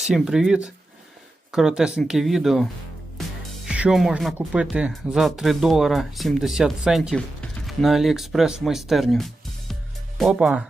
Всім привіт! Коротесеньке відео. Що можна купити за 3 долара 70 центів на AliExpress в майстерню? Опа!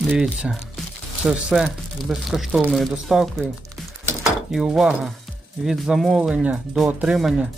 Дивіться, це все з безкоштовною доставкою. І увага! Від замовлення до отримання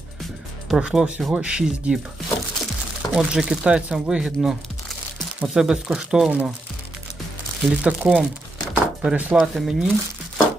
пройшло всього 6 діб. Отже, китайцям вигідно, оце безкоштовно літаком переслати мені.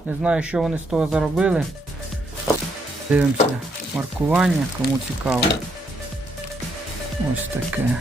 Не знаю, що вони з того заробили. Дивимося маркування, кому цікаво. Ось таке.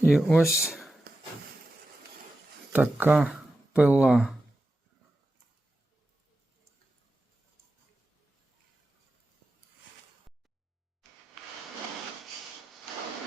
І ось така пила.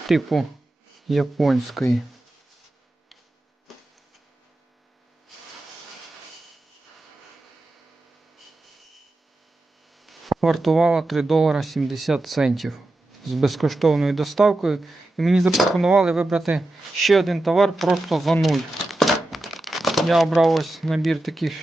Типу японської. Вартувала 3 долара 70 центів з безкоштовною доставкою. І мені запропонували вибрати ще один товар просто за нуль. Я обрав ось набір таких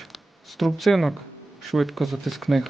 струбцинок швидко затискних.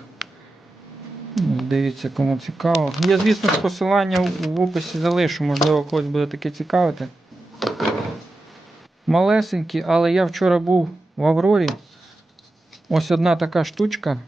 Дивіться, кому цікаво. Я, звісно, посилання в- описі залишу, можливо, когось буде таке цікавити. Малесенькі, але я вчора був в Аврорі. Ось одна така штучка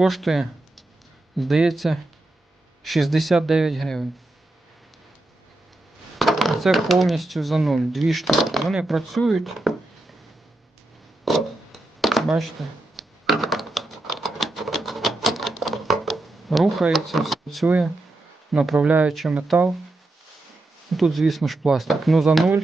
коштує, здається, 69 гривень. Це повністю за нуль. Дві штуки. Вони працюють. Бачите? Рухається, працює, направляючи метал. Тут, звісно ж, пластик. Ну за нуль.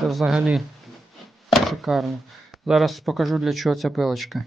Це взагалі шикарно. Зараз покажу для чого ця пилочка.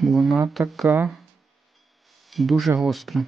Вона така дуже гостра.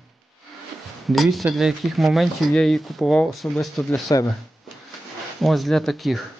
Дивіться, для яких моментів я її купував особисто для себе. Ось для таких.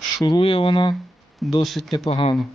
Шурує вона досить непогано.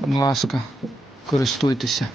Будь ласка, користуйтеся.